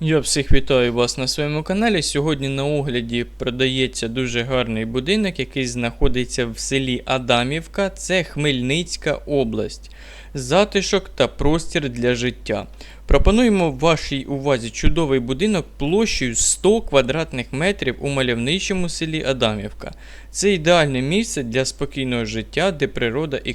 Я всіх вітаю вас на своєму каналі. Сьогодні на огляді продається дуже гарний будинок, який знаходиться в селі Адамівка, це Хмельницька область. Затишок та простір для життя. Пропонуємо вашій увазі чудовий будинок площею 100 квадратних метрів у мальовничому селі Адамівка. Це ідеальне місце для спокійного життя, де природа і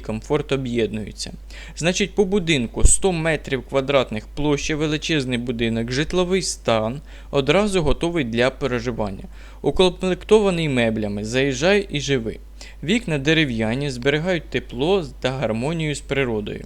комфорт об'єднуються. Значить, по будинку 100 метрів квадратних площа, величезний будинок, житловий стан, одразу готовий для проживання. Укомплектований меблями, заїжджай і живи. Вікна дерев'яні, зберігають тепло та гармонію з природою.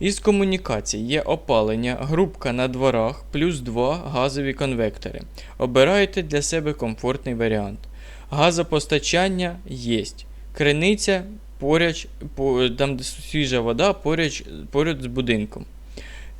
Із комунікацій є опалення, грубка на дворах, плюс 2 газові конвектори. Обирайте для себе комфортний варіант. Газопостачання є. Криниця поряд, там свіжа вода поряд, поряд з будинком.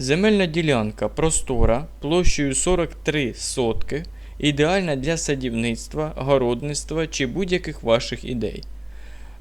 Земельна ділянка простора площею 43 сотки, ідеальна для садівництва, городництва чи будь-яких ваших ідей.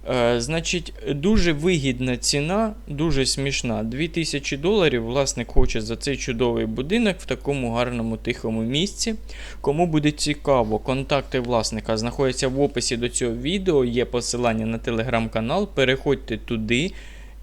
Е, значить, дуже вигідна ціна, дуже смішна. 2000 доларів власник хоче за цей чудовий будинок в такому гарному тихому місці. Кому буде цікаво, контакти власника знаходяться в описі до цього відео. Є посилання на телеграм-канал. Переходьте туди,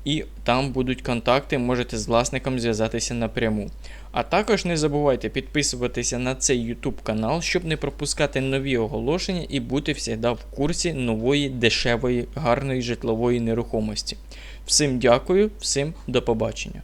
і там будуть контакти, можете з власником зв'язатися напряму. А також не забувайте підписуватися на цей YouTube канал, щоб не пропускати нові оголошення і бути завжди в курсі нової дешевої гарної житлової нерухомості. Всім дякую, всім до побачення.